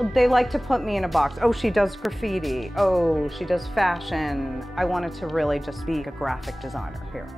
They like to put me in a box. Oh, she does graffiti. Oh, she does fashion. I wanted to really just be a graphic designer here.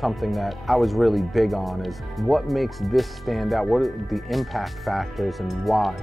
Something that I was really big on is what makes this stand out? What are the impact factors and why?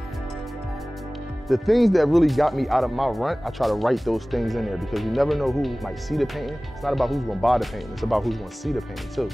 The things that really got me out of my rut, I try to write those things in there because you never know who might see the painting. It's not about who's gonna buy the painting, it's about who's gonna see the painting too.